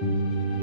Música